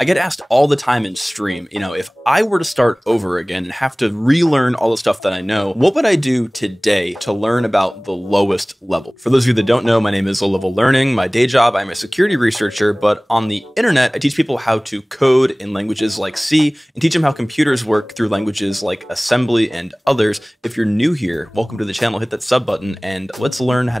I get asked all the time in stream, you know, if I were to start over again and have to relearn all the stuff that I know, what would I do today to learn about the lowest level? For those of you that don't know, my name is Low Level Learning. My day job, I'm a security researcher, but on the internet, I teach people how to code in languages like C and teach them how computers work through languages like assembly and others. If you're new here, welcome to the channel, hit that sub button and let's learn how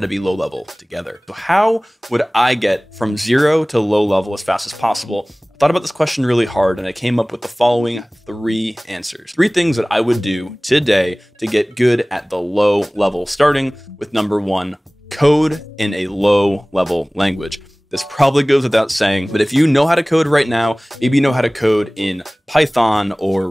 to be low level together. So how would I get from zero to low level as fast as possible? Thought about this question really hard and I came up with the following three answers. Three things that I would do today to get good at the low level, starting with number one, code in a low level language. This probably goes without saying, but if you know how to code right now, maybe you know how to code in Python or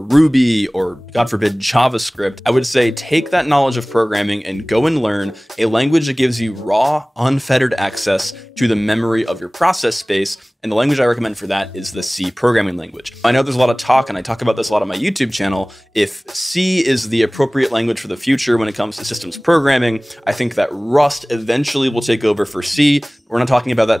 Ruby or God forbid JavaScript, I would say take that knowledge of programming and go and learn a language that gives you raw, unfettered access to the memory of your process space. And the language I recommend for that is the C programming language. I know there's a lot of talk, and I talk about this a lot on my YouTube channel. If C is the appropriate language for the future when it comes to systems programming, I think that Rust eventually will take over for C. We're not talking about that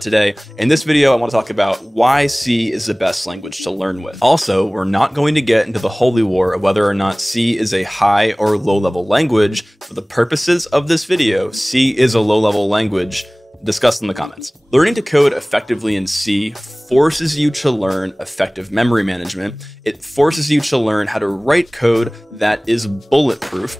today. In this video, I want to talk about why C is the best language to learn with. Also, we're not going to get into the holy war of whether or not C is a high or low level language. For the purposes of this video, C is a low level language discussed in the comments. Learning to code effectively in C forces you to learn effective memory management. It forces you to learn how to write code that is bulletproof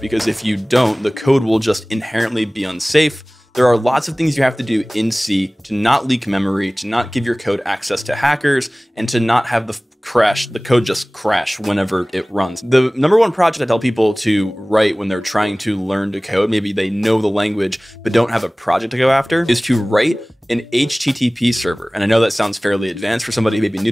because if you don't, the code will just inherently be unsafe. There are lots of things you have to do in C to not leak memory, to not give your code access to hackers, and to not have the crash, the code just crash whenever it runs. The number one project I tell people to write when they're trying to learn to code, maybe they know the language but don't have a project to go after, is to write an HTTP server. And I know that sounds fairly advanced for somebody maybe new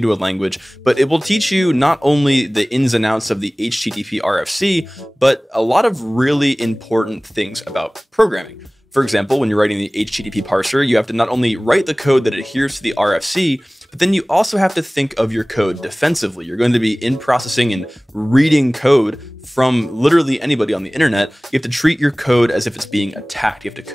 to a language, but it will teach you not only the ins and outs of the HTTP RFC, but a lot of really important things about programming. For example, when you're writing the HTTP parser, you have to not only write the code that adheres to the RFC, but then you also have to think of your code defensively. You're going to be in processing and reading code from literally anybody on the internet. You have to treat your code as if it's being attacked. You have to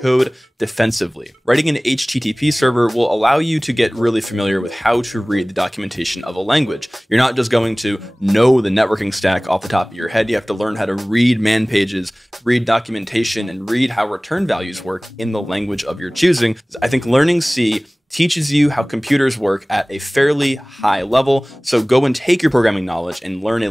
code defensively. Writing an HTTP server will allow you to get really familiar with how to read the documentation of a language. You're not just going to know the networking stack off the top of your head. You have to learn how to read man pages, read documentation, and read how return values work in the language of your choosing. I think learning C teaches you how computers work at a fairly high level. So go and take your programming knowledge and learn a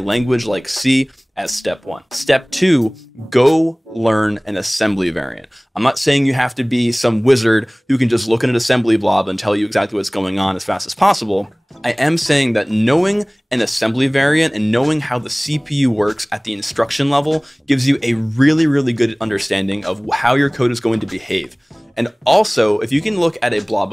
language like C as step one. Step two, go learn an assembly variant. I'm not saying you have to be some wizard who can just look at an assembly blob and tell you exactly what's going on as fast as possible. I am saying that knowing an assembly variant and knowing how the CPU works at the instruction level gives you a really, really good understanding of how your code is going to behave. And also, if you can look at a blob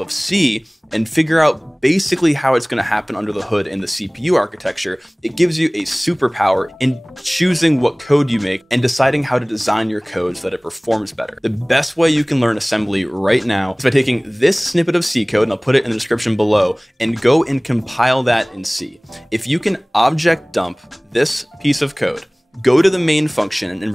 of C and figure out basically how it's going to happen under the hood in the CPU architecture, it gives you a superpower in choosing what code you make and deciding how to design your code so that it performs better. The best way you can learn assembly right now is by taking this snippet of C code, and I'll put it in the description below, and go and compile that in C. If you can object dump this piece of code, go to the main function and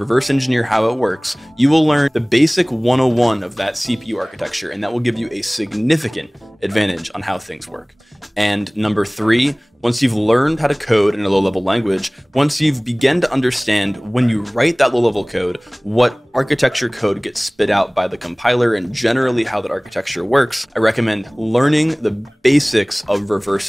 reverse engineer how it works, you will learn the basic 101 of that CPU architecture, and that will give you a significant advantage on how things work. And number three, once you've learned how to code in a low level language, once you've begun to understand when you write that low level code, what architecture code gets spit out by the compiler and generally how that architecture works, I recommend learning the basics of reverse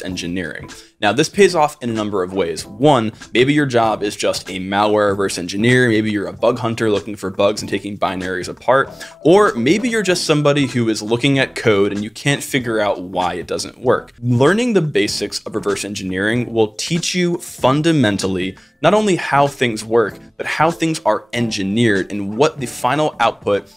engineering. Now, this pays off in a number of ways. One, maybe your job is just a malware reverse engineer. Maybe you're a bug hunter looking for bugs and taking binaries apart. Or maybe you're just somebody who is looking at code and you can't figure out why it doesn't work. Learning the basics of reverse engineering will teach you fundamentally not only how things work, but how things are engineered and what the final output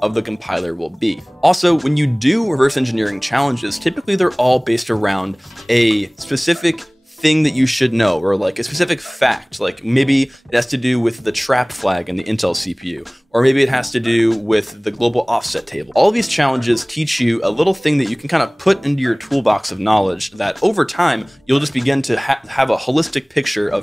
of the compiler will be. Also, when you do reverse engineering challenges, typically they're all based around a specific thing that you should know or like a specific fact like maybe it has to do with the trap flag in the Intel CPU or maybe it has to do with the global offset table. All of these challenges teach you a little thing that you can kind of put into your toolbox of knowledge that over time you'll just begin to ha have a holistic picture of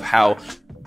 how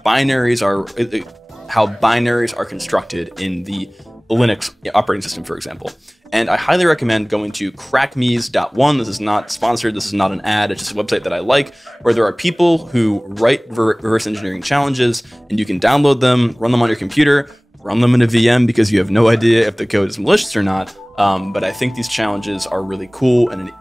binaries are uh, uh, how binaries are constructed in the Linux operating system, for example. And I highly recommend going to crackmes.one. This is not sponsored. This is not an ad. It's just a website that I like where there are people who write reverse engineering challenges and you can download them, run them on your computer, run them in a VM because you have no idea if the code is malicious or not. Um, but I think these challenges are really cool and an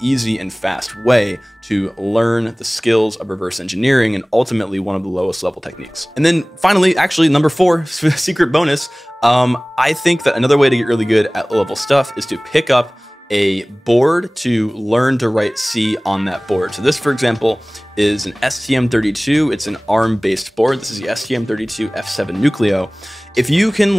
easy and fast way to learn the skills of reverse engineering and ultimately one of the lowest level techniques. And then finally, actually number four, secret bonus, um, I think that another way to get really good at level stuff is to pick up a board to learn to write C on that board. So this, for example, is an STM32. It's an ARM-based board. This is the STM32 F7 Nucleo. If you can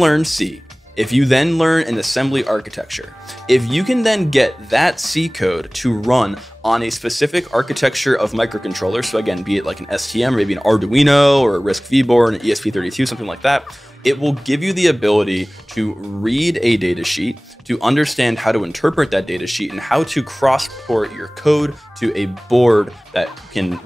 learn C, if you then learn an assembly architecture, if you can then get that C code to run on a specific architecture of microcontroller, so again, be it like an STM, maybe an Arduino or a RISC-V board, an ESP32, something like that, it will give you the ability to read a datasheet, to understand how to interpret that datasheet, and how to cross-port your code to a board that can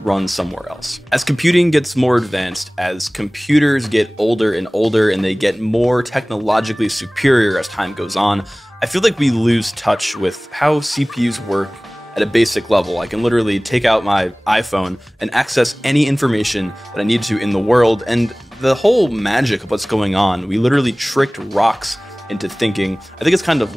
run somewhere else. As computing gets more advanced, as computers get older and older, and they get more technologically superior as time goes on, I feel like we lose touch with how CPUs work at a basic level. I can literally take out my iPhone and access any information that I need to in the world, and the whole magic of what's going on, we literally tricked rocks into thinking, I think it's kind of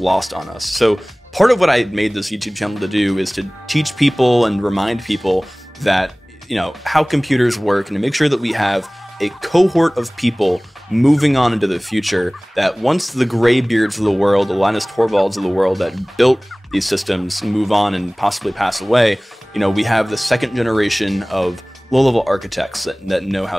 lost on us. So part of what I made this YouTube channel to do is to teach people and remind people that, you know, how computers work and to make sure that we have a cohort of people moving on into the future that once the graybeards of the world, the Linus Torvalds of the world that built these systems move on and possibly pass away, you know, we have the second generation of low-level architects that, that know how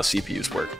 CPUs work.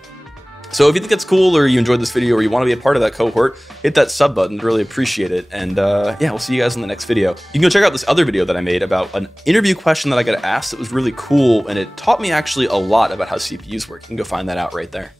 So if you think it's cool or you enjoyed this video or you want to be a part of that cohort, hit that sub button. Really appreciate it. And uh, yeah, we'll see you guys in the next video. You can go check out this other video that I made about an interview question that I got asked that was really cool. And it taught me actually a lot about how CPUs work. You can go find that out right there.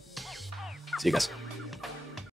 See you guys.